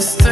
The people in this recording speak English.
to